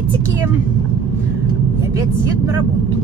приветики! И опять еду на работу.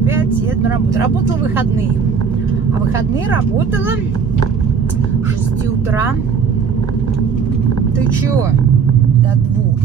Опять еду на работу. Работала выходные. А выходные работала 6 утра. Ты чего? До двух.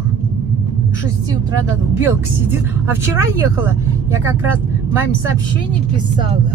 6 утра до двух. Белка сидит. А вчера ехала. Я как раз маме сообщение писала.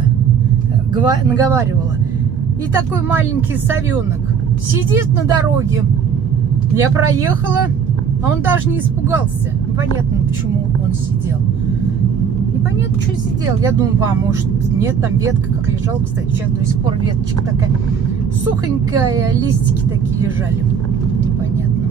Наговаривала. И такой маленький совенок сидит на дороге. Я проехала, а он даже не испугался. Непонятно, почему он сидел. Непонятно, что сидел. Я думаю, а может, нет, там ветка как лежала. Кстати, сейчас до сих пор веточка такая сухонькая, листики такие лежали. Непонятно.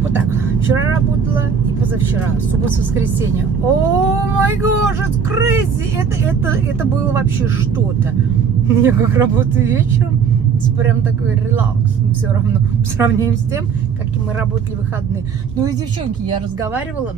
Вот так. Вчера работала и позавчера, суббота-воскресенье. О май гаш, это crazy! Это, это, это было вообще что-то. Я как работаю вечером, прям такой релакс, все равно, по сравнению с тем, каким мы работали выходные. Ну и девчонки, я разговаривала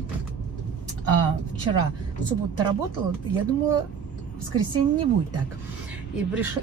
а, вчера, в субботу работала, я думала, в воскресенье не будет так. И приш...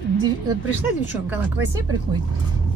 пришла девчонка, она к Васе приходит,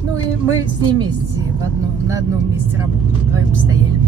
ну и мы с ней вместе в одном, на одном месте работали, вдвоем стояли.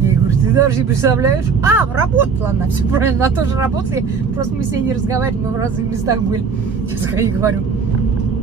Я ей говорю, ты даже не представляешь? А, работала она, все правильно, она тоже работала, просто мы с ней не разговаривали, мы в разных местах были. Я ей говорю,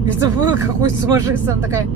это было какой сумасшествие. Она такая,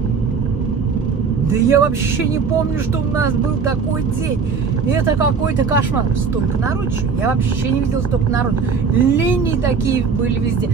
да я вообще не помню, что у нас был такой день. Это какой-то кошмар. Столько народу. Я вообще не видела столько народу. Линии такие были везде.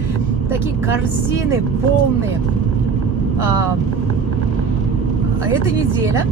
Такие корзины полные. А эта неделя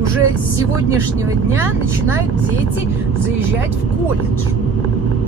уже с сегодняшнего дня начинают дети заезжать в колледж.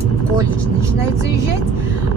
В колледж начинают заезжать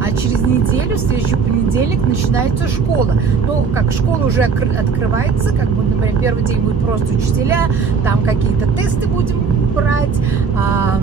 а через неделю, в следующий понедельник, начинается школа. Ну, как школа уже открывается, как бы, например, первый день будет просто учителя, там какие-то тесты будем брать, а,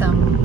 там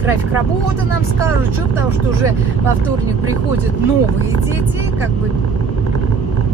график работы нам скажут, что, потому что уже во вторник приходят новые дети, как бы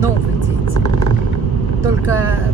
новые дети, только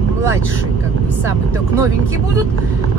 младшие, как бы самые, только новенькие будут,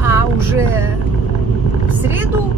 а уже в среду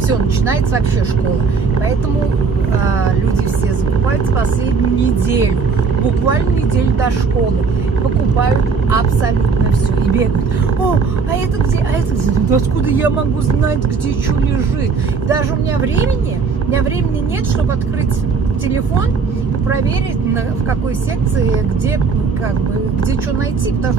все, начинается вообще школа. Поэтому э, люди все закупают последнюю неделю, буквально неделю до школы. Покупают абсолютно все и бегают. О, а это где, а это где? Ну, откуда я могу знать, где что лежит? Даже у меня времени, у меня времени нет, чтобы открыть телефон проверить, на, в какой секции, где, как бы, где что найти, потому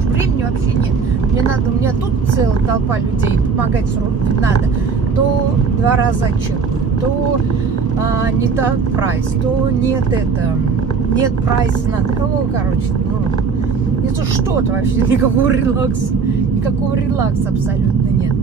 что времени вообще нет. Мне надо, у меня тут целая толпа людей, помогать надо то два раза отчеркнут, то а, не так прайс, то нет это, нет прайс надо. Ну, короче, ну, это что-то вообще, никакого релакса, никакого релакса абсолютно нет.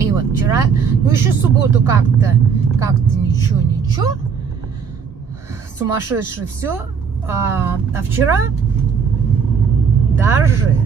И вот вчера, ну еще субботу как-то, как-то ничего-ничего, сумасшедшее все, а, а вчера даже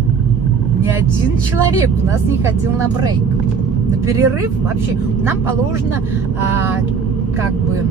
ни один человек у нас не ходил на брейк на перерыв вообще нам положено а, как бы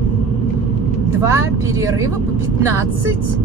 два перерыва по 15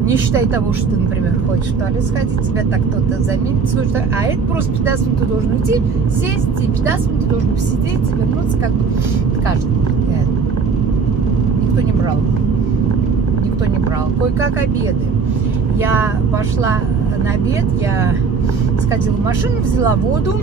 не считай того, что ты, например, хочешь в туалет сходить, тебя так кто-то заменит свой, что... а это просто 15 минут ты должен уйти, сесть, и 15 минут ты должен посидеть, вернуться, как бы, каждый. Никто не брал. Никто не брал. Кое-как обеды. Я пошла на обед, я сходила в машину, взяла воду,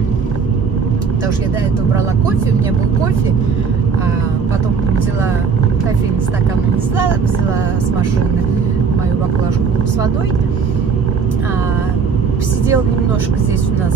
потому что я до этого брала кофе, у меня был кофе, а потом взяла кофейный стакан нанесла, взяла с машины мою баклажку с водой, а, посидела немножко здесь у нас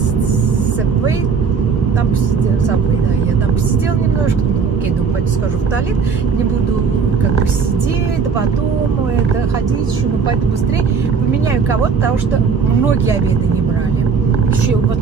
Subway, там посидела, Subway, да, я там посидела немножко, окей, думаю, пойду схожу в туалет, не буду как бы сидеть, да потом это, ходить еще, ну, пойду быстрее, поменяю кого-то, потому что многие обеды не брали. Еще вот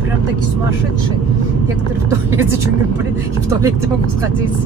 прям такие сумасшедшие. Некоторые в туалете, что блин, я в туалете могу сходить.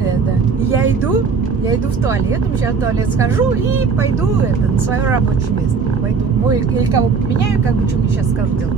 Э, да. Я иду, я иду в туалет, сейчас в туалет схожу и пойду это, на свое рабочее место. Пойду, мой, или кого поменяю, как бы, что мне сейчас скажут делать.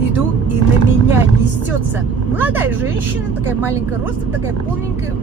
Иду, и на меня несется молодая женщина, такая маленькая роста, такая полненькая,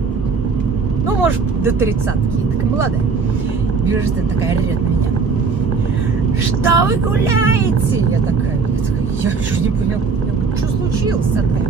ну, может, до тридцатки, такая молодая. Бежит, такая орет на меня. Что вы гуляете? Я такая, Я еще не понял, что случилось такое?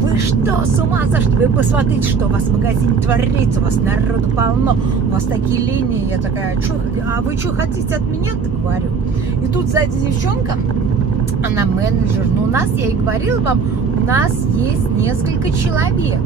Вы что, с ума сошли? Вы посмотрите, что у вас в магазине творится, у вас народу полно, у вас такие линии. Я такая, что, а вы что хотите от меня? Так говорю. И тут сзади девчонка, она менеджер. Но у нас, я и говорила вам, у нас есть несколько человек,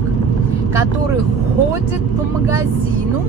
которые ходят по магазину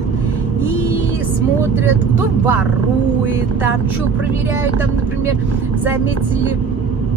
и смотрят, кто ворует, там, что проверяют, там, например, заметили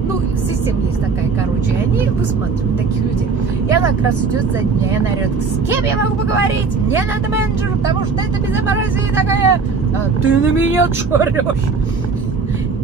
ну, система есть такая, короче, и они высматривают таких людей. И она как раз идет за меня, и она орет, с кем я могу поговорить? Мне надо менеджер, потому что это безобразие такая. А ты на меня орешь?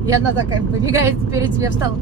И она такая выбегает перед тебя, встала.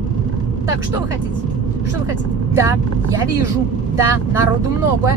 Так, что вы хотите? Что вы хотите? Да, я вижу. Да, народу много.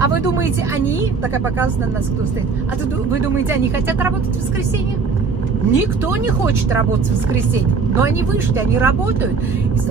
А вы думаете, они, такая показана на нас, кто стоит, а ты, вы думаете, они хотят работать в воскресенье? Никто не хочет работать в воскресенье, но они вышли, они работают.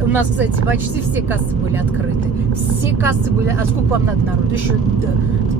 У нас, кстати, почти все кассы были открыты. Все кассы были... А сколько вам надо народ? Еще да,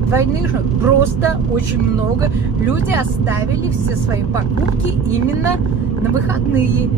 войны же просто очень много. Люди оставили все свои покупки именно на выходные.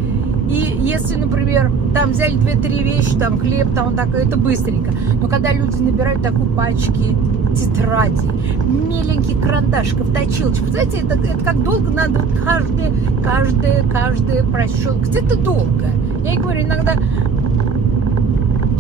И если, например, там взяли 2-3 вещи, там хлеб, там так, это быстренько. Но когда люди набирают такую пачки тетрадей, меленьких карандашиков, точилочек, знаете, это, это как долго надо вот каждое, каждое, каждое прощелкать. Это долго. Я и говорю, иногда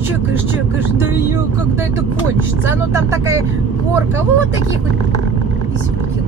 чекаешь, чекаешь, да ее, когда это кончится. Оно там такая горка, вот таких вот вот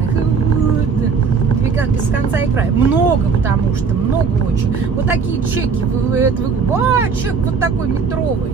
без конца и края. Много, потому что, много очень. Вот такие чеки, это, а, чек вот такой метровый.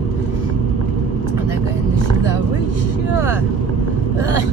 Она такая, ну сюда, вы еще.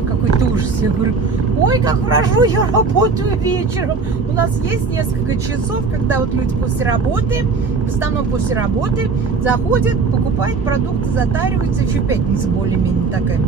Какой-то ужас. Я говорю, ой, как хорошо, я работаю вечером. У нас есть несколько часов, когда вот люди после работы, в основном после работы, заходят, покупают продукты, затариваются. Еще пятница более-менее такая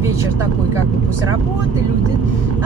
вечер такой, как бы после работы люди.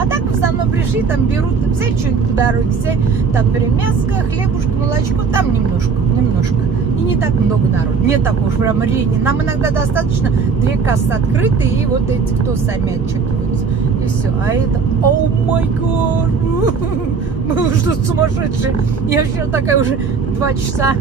А так в основном пришли, там берут, взять что-нибудь по дороге, взять, там, мяско, хлебушка, молочко, там немножко, немножко. И не так много народу. Нет такого уж прям рени. Нам иногда достаточно две кассы открыты, и вот эти, кто сами отчитываются. И все. А это, о май гад, было что-то сумасшедшее. Я вообще такая уже два часа,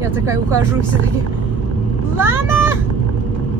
я такая ухожу, все такие, Лана,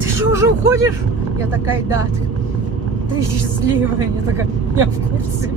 ты что, уже уходишь? Я такая, да, ты счастливая. Я такая, я в курсе.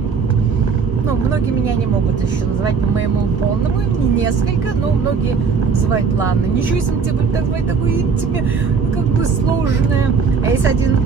Ну, многие меня не могут еще называть по моему полному имени, несколько, но многие называют Лана. Ничего, если будем так звать, такое имя тебе как бы сложное. А есть один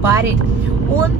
парень, он,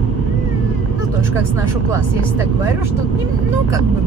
ну, тоже как с нашего класса, я так говорю, что, ну, как бы,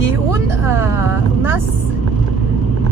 и он а, у нас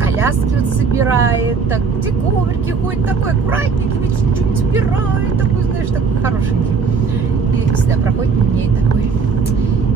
коляски вот собирает, так, где коврики ходит, такой аккуратненький, ведь не собирает, такой, знаешь, такой хорошенький. И всегда проходит мне и такой,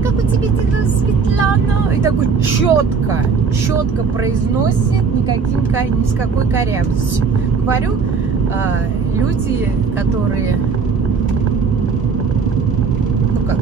как у тебя дела, Светлана? И такой четко, четко произносит, никаким, ни с какой корявостью. Говорю, а, люди, которые, ну как,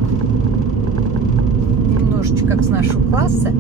немножечко как с нашего класса,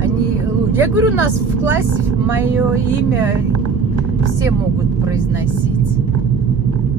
они я говорю, у нас в классе мое имя все могут произносить,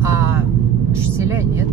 а учителя нет.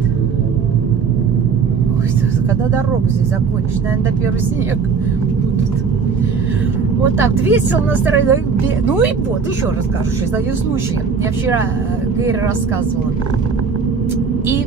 Ой, когда дорога здесь закончится, наверное, до первого снег будет. Вот так, весело настроение. Ну и вот, еще расскажу сейчас один случай. Я вчера э, Гэри рассказывала. И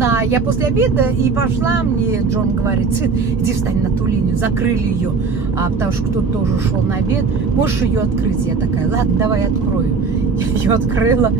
да, я после обеда и пошла, мне Джон говорит, Цит, иди встань на ту линию, закрыли ее, а, потому что кто-то тоже ушел на обед, можешь ее открыть? Я такая, ладно, давай открою. Я ее открыла,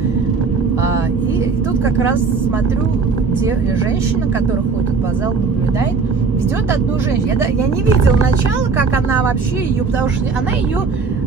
а, и, и тут как раз смотрю, где женщина, которая ходит по залу, наблюдает, ведет одну женщину. Я, я не видела начала, как она вообще ее, потому что она ее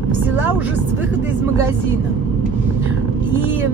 взяла уже с выхода из магазина. И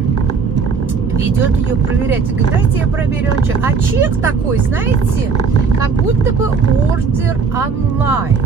ведет ее проверять. И говорит, давайте я проверю чек. А чек такой, знаете, как будто бы ордер онлайн.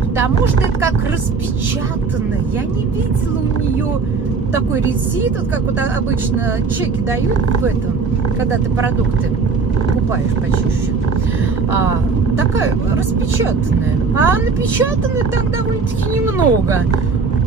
Потому что это как распечатано. Я не видела у нее такой ресит, вот как вот обычно чеки дают в этом, когда ты продукты покупаешь почище. А, такая распечатанная. А напечатанная так довольно-таки немного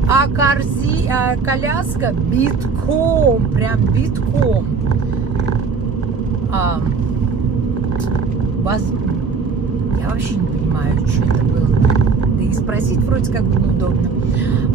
а, корзи, а коляска битком, прям битком. А, вас... Я вообще не понимаю, что это было. И спросить вроде как бы неудобно.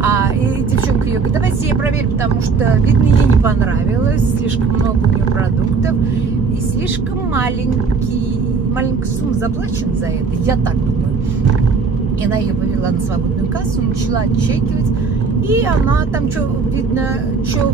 А и девчонка ее говорит, давайте я проверю, потому что, видно, ей не понравилось. Слишком много у нее продуктов. И слишком маленький, маленькая сумма заплачена за это. Я так думаю. И она ее повела на свободную кассу, начала отчекивать. И она там, что, видно, что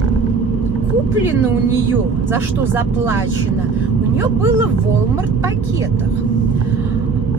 куплено у нее, за что заплачено, у нее было в Walmart пакетах.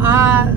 А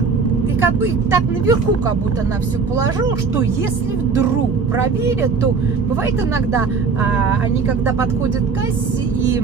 и как бы так наверху как будто она все положила, что если вдруг проверят, то бывает иногда, а, они когда подходят к кассе и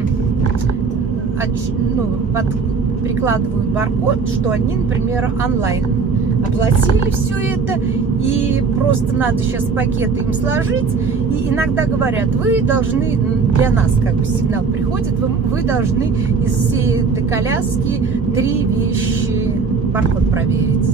ну, под, прикладывают баркод, что они, например, онлайн оплатили все это, и просто надо сейчас пакеты им сложить. И иногда говорят, вы должны, для нас как бы сигнал приходит, вы, вы должны из всей этой коляски три вещи, баркод проверить,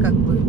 как бы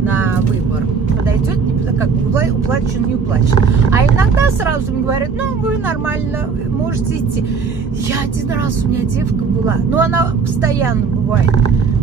на выбор. Подойдет, как бы уплачен, не уплачен. А иногда сразу мне говорят, ну, вы нормально, можете идти. Я один раз, у меня девка была, но она постоянно бывает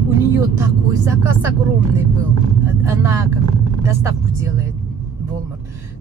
у нее такой заказ огромный был. Она как доставку делает в Walmart.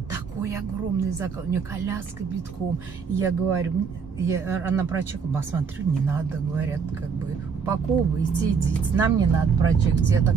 Такой огромный заказ. У нее коляска битком. Я говорю, я, она прочекала, посмотрю, не надо, говорят, как бы упаковывайте, идите. Нам не надо прочекать. Я так,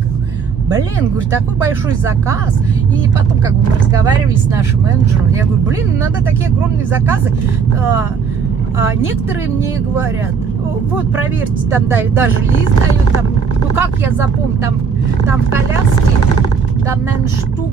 блин, говорю, такой большой заказ. И потом как бы мы разговаривали с нашим менеджером. Я говорю, блин, надо такие огромные заказы. А, а некоторые мне говорят, вот проверьте, там даже лист дают, там ну как я запомню, там, там в коляске, там, наверное, штук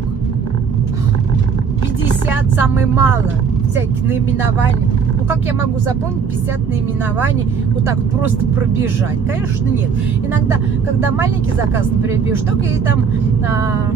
50 самое мало всяких наименований. Ну как я могу запомнить 50 наименований, вот так просто пробежать? Конечно, нет. Иногда, когда маленький заказ, например, берешь, только и там а,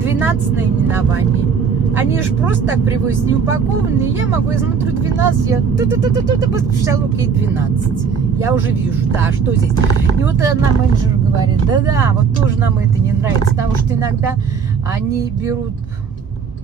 12 наименований. Они же просто так привозят неупакованные. Я могу, я смотрю 12, я быстро окей, 12. Я уже вижу, да, что здесь. И вот одна менеджер говорит, да-да, вот тоже нам это не нравится, потому что иногда они берут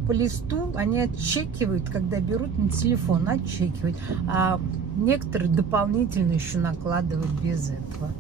по листу, они отчекивают, когда берут на телефон, отчекивают. А некоторые дополнительно еще накладывают без этого.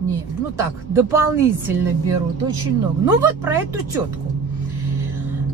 Не, ну так, дополнительно берут, очень много. Ну вот про эту тетку.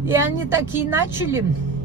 И они такие начали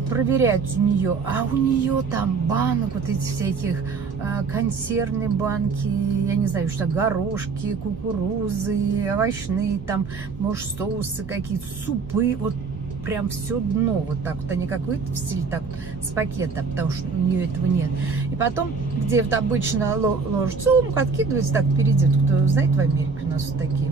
проверять у нее, а у нее там банок вот этих всяких а, консервные банки, я не знаю, что горошки, кукурузы, овощные, там, может, соусы какие-то, супы, вот прям все дно вот так вот. Они как выпустили так с пакета, потому что у нее этого нет. И потом, где вот обычно ложат сумку, откидывается так впереди. Кто знает, в Америке у нас вот такие,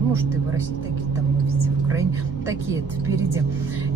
может, и в России такие, там мы в Украине, такие это впереди.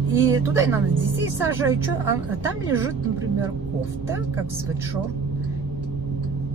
И туда и надо детей сажать. Что? А там лежит, например, кофта, как свитшот,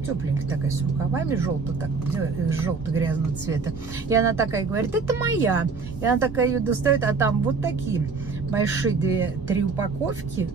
тепленькая такая с рукавами, желто так, э, желто-грязного цвета. И она такая говорит, это моя. И она такая ее достает, а там вот такие большие две, три упаковки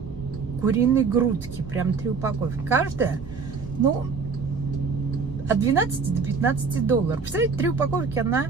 куриной грудки, прям три упаковки. Каждая, ну, от 12 до 15 долларов. Представляете, три упаковки она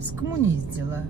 скоммуниздила.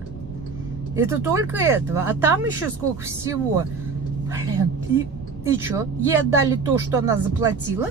Это только этого. А там еще сколько всего. Блин, и, и что? Ей отдали то, что она заплатила.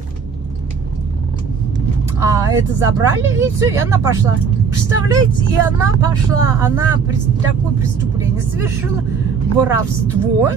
А это забрали, и все, и она пошла. Представляете, и она пошла, она такое преступление совершила, воровство,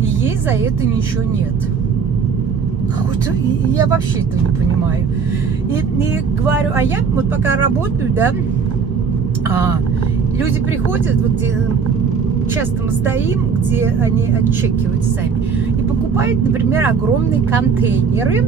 и ей за это ничего нет. Какой-то, я вообще этого не понимаю. И, и говорю, а я вот пока работаю, да, а, люди приходят, вот где часто мы стоим, где они отчекивают сами, и покупают, например, огромные контейнеры,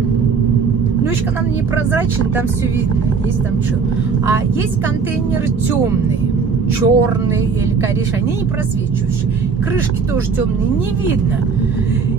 Ключка, она непрозрачная, там все видно, есть там что. А есть контейнеры темные, черные или коричневые, они не просвечивающие. Крышки тоже темные, не видно.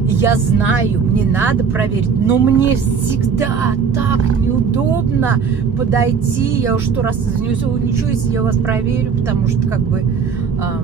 Я знаю, мне надо проверить, но мне всегда так неудобно подойти. Я уж сто раз извинюсь, ничего, если я вас проверю, потому что как бы э,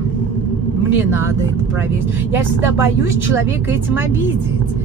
мне надо это проверить. Я всегда боюсь человека этим обидеть.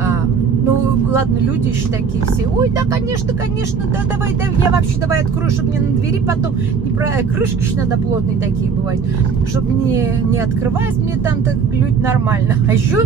А, ну, ладно, люди еще такие все. Ой, да, конечно, конечно, да, давай, да, я вообще давай открою, чтобы мне на двери потом не про крышки же надо плотные такие бывают, чтобы мне не открывать, мне там так люди нормально. А еще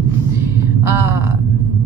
а,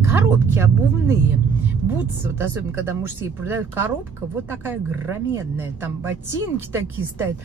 коробки обувные. Бутсы, вот особенно когда мужские продают коробка, вот такая громедная, там ботинки такие стоят.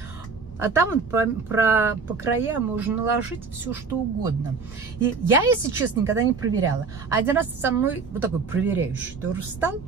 А там вот по, про, по краям можно наложить все, что угодно. И я, если честно, никогда не проверяла. Один раз со мной вот такой проверяющий тоже встал,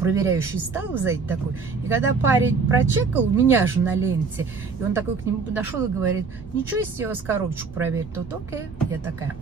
проверяющий стал сзади такой. И когда парень прочекал, у меня же на ленте, и он такой к нему подошел и говорит, ничего, если я вас коробочку проверить, то окей. Я такая,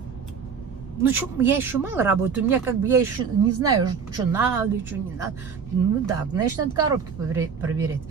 ну, что, я еще мало работаю, у меня как бы, я еще не знаю, что надо, что не надо. Ну да, значит, надо коробки проверять.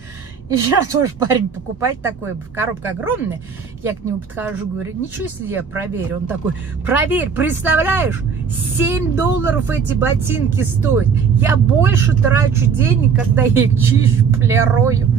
И сейчас тоже парень покупать такой, коробка огромная. Я к нему подхожу, говорю, ничего, если я проверю. Он такой, проверь, представляешь, 7 долларов эти ботинки стоят. Я больше трачу денег, когда я их чищу, полирую.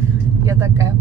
Я такая,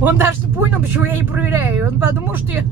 он даже не понял, почему я не проверяю. Он подумал, что я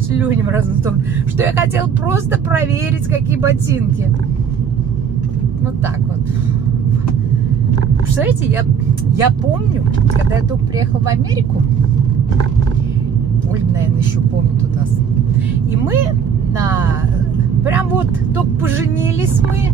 слюнем разным сторону, что я хотел просто проверить, какие ботинки. Вот так вот. Представляете, я, я помню, когда я только приехала в Америку, Ольга, наверное, еще помнит у нас, и мы на... Прям вот только поженились мы,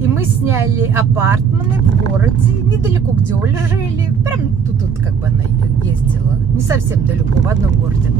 и мы сняли апартменты в городе, недалеко, где Оля жили. Прям тут, тут как бы она ездила. Не совсем далеко, в одном городе.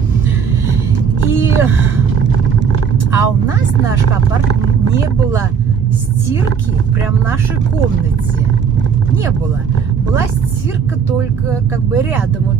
И... А у нас наш апартмент не было стирки прям в нашей комнате. Не было. Была стирка только как бы рядом, вот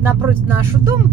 напротив нашего дома,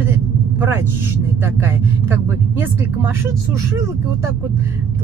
прачечная такая, как бы несколько машин, сушилок, и вот так вот,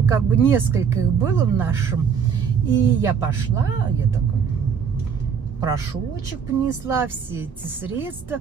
как бы несколько их было в нашем. И я пошла, я такой порошочек принесла, все эти средства,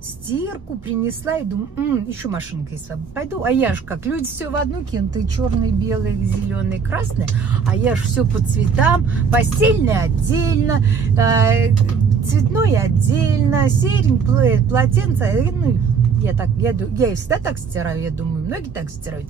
стирку принесла и думаю, М, еще машинка есть, пойду. А я же как, люди все в одну кинут, и черные, белые, зеленые, красные, а я же все по цветам, постельное отдельно, э, цветное отдельно, серень, полотенце, ну, я так, я, я и всегда так стираю, я думаю, многие так стирают.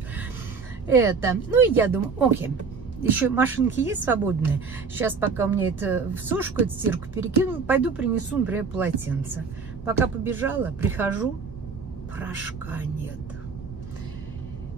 Это, ну и я думаю, окей, еще машинки есть свободные. Сейчас, пока у меня это в сушку, эту стирку перекину, пойду принесу, например, полотенце. Пока побежала, прихожу, порошка нет.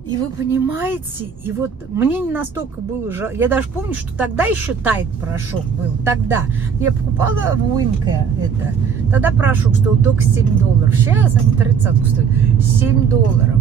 И вы понимаете, и вот мне не настолько было жалко. Я даже помню, что тогда еще тайт порошок был. Тогда. Я покупала в Уинке это. Тогда порошок стоил только 7 долларов. Сейчас они тридцатку стоят. 7 долларов.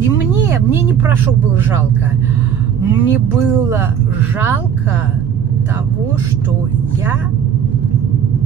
И мне, мне не порошок был жалко. Мне было жалко того, что я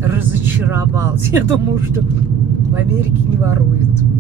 разочаровалась. Я думаю, что в Америке не воруют.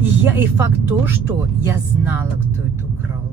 Я, и факт то, что я знала, кто это украл.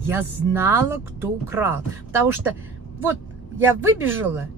Я знала, кто украл. Потому что вот я выбежала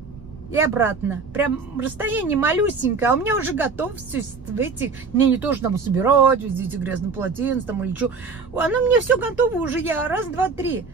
и обратно. Прям расстояние малюсенькое, а у меня уже готов все в этих... Мне не то, что там собирать, везде эти грязные полотенца там или что. Оно у меня все готово уже, я раз, два, три.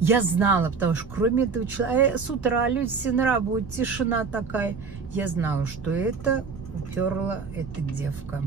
Я знала, потому что кроме этого человека, с утра люди все на работе, тишина такая. Я знала, что это уперла эта девка.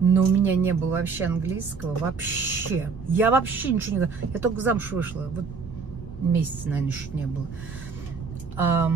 Но у меня не было вообще английского, вообще. Я вообще ничего не... Я только замуж вышла, вот месяц, наверное, еще не было. А,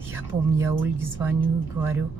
я помню, я Ольге звоню и говорю,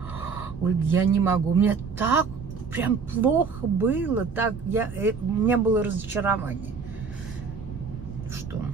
Ольга, я не могу, у меня так прям плохо было, так, я, э, у меня было разочарование. Что?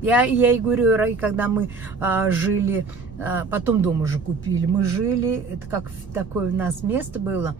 Я, я и говорю, когда мы а, жили, а, потом дом уже купили, мы жили, это как такое у нас место было,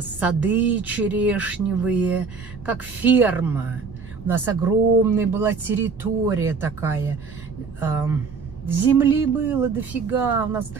сады черешневые, как ферма. У нас огромная была территория такая. Земли было дофига. У нас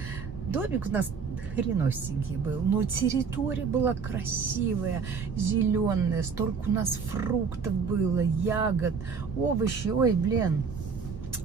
домик у нас хреносенький был. Но территория была красивая, зеленая. Столько у нас фруктов было, ягод, овощи. Ой, блин,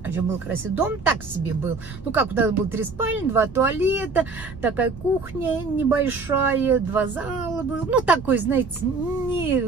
очень был красивый. Дом так себе был. Ну как, у нас было три спальни, два туалета, такая кухня небольшая, два зала был. Ну такой, знаете, не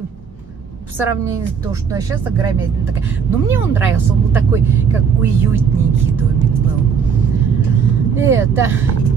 в сравнении с то, что сейчас огромная такая. Но мне он нравился, он был такой, как уютненький домик был. Это.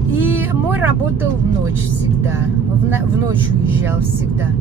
И мой работал в ночь всегда. В, в ночь уезжал всегда.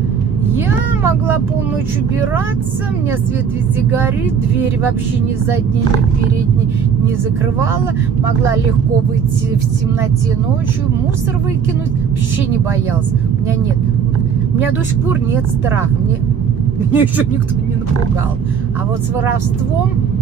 Я могла полночь убираться, у меня свет везде горит, дверь вообще ни задней, ни передней не закрывала. Могла легко выйти в темноте ночью, мусор выкинуть, вообще не боялась. У меня нет, у меня до сих пор нет страха, мне, мне еще никто не напугал. А вот с воровством,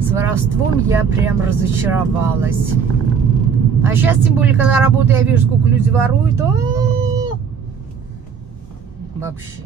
с воровством я прям разочаровалась. А сейчас, тем более, когда работаю, я вижу, сколько люди воруют. О -о -о! Вообще.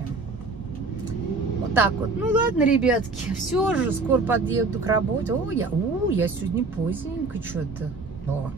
Вот так вот. Ну ладно, ребятки, все же, скоро подъеду к работе. О, я, о, я сегодня поздненько что-то. О,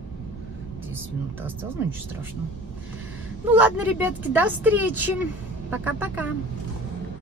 10 минут осталось, ну ничего страшного. Ну ладно, ребятки, до встречи. Пока-пока.